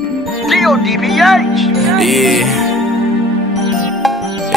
DODBH. Yeah.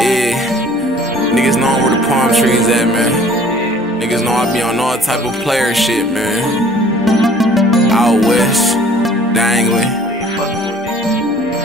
Yeah. Niggas know where the palm trees at, man. Niggas know I be on all type of player shit, man. Out west, dangling.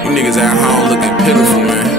You niggas at home looking pitiful, man.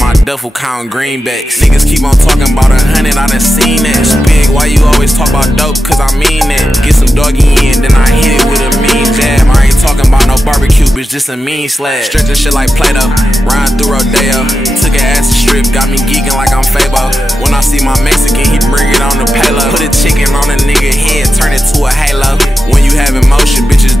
Duffel counting greenbacks. Niggas keep on talking about a hundred, I done seen that. Big, why you always talk about dope? Cause I mean that. Get some doggy in, then I hit it with a mean jab. I ain't talking about no barbecue, bitch, just a mean slab. Stretching shit like Play Doh, ride through Rodeo. Took an acid strip, got me geeking like I'm Fabo. When I see my Mexican, he bring it on the payload. Put a chicken on a nigga head, turn it to a halo. When you have emotion, bitches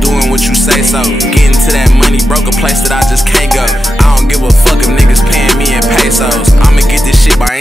doing what you say so. Getting to that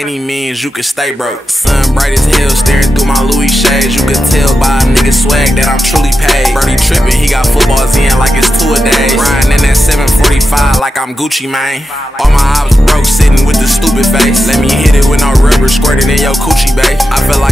any means, you can stay broke. Sun bright as hell, staring through my Louis shades. You could tell by a nigga swag that I'm truly paid. Birdie tripping, he got footballs in like it's two a day. Riding in that 745 like I'm Gucci Mane. All my ops broke, sitting with the stupid face. Let me hit it with no rubber, squirting in your coochie, babe. I feel like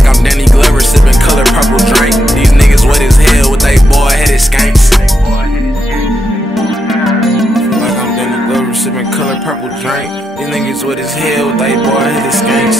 sipping color purple drink. These niggas wet as hell with they boy headed skanks.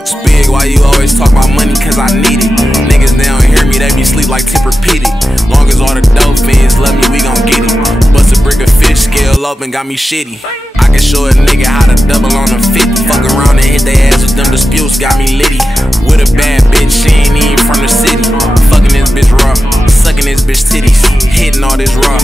It's big, why you always talk about money? Cause I need it. Niggas they don't hear me, they be sleep like Tempur-Pedic. Long as all the dope fiends love me, we gon' get it. Bust a brick of fish, scale up and got me shitty. I can show a nigga how to double on a 50. Fuck around and hit they ass with them disputes, got me litty. With a bad bitch, she ain't even from the city. Fucking this bitch raw, sucking this bitch titties. Hitting all this raw,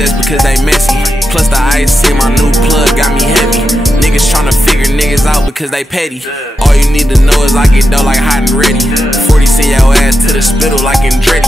off because they messy. Plus the ice in my new plug got me heavy. Niggas tryna figure niggas out because they petty. All you need to know is I get dough like hot and ready. 40 send your ass to the spittle like Andretti. Meth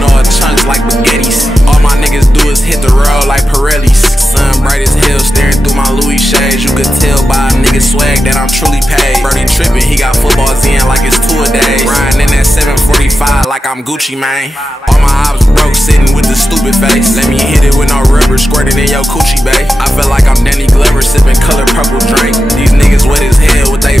fact that I'm truly paid. Birdie tripping, he got footballs in like it's two a day. Riding in that 745 like I'm Gucci Mane. All my ops broke, sitting with the stupid face. Let me hit it with no rubber, squirting in your coochie, bay. I feel like I'm Danny Glover, sipping color purple drink. These niggas wet as hell with they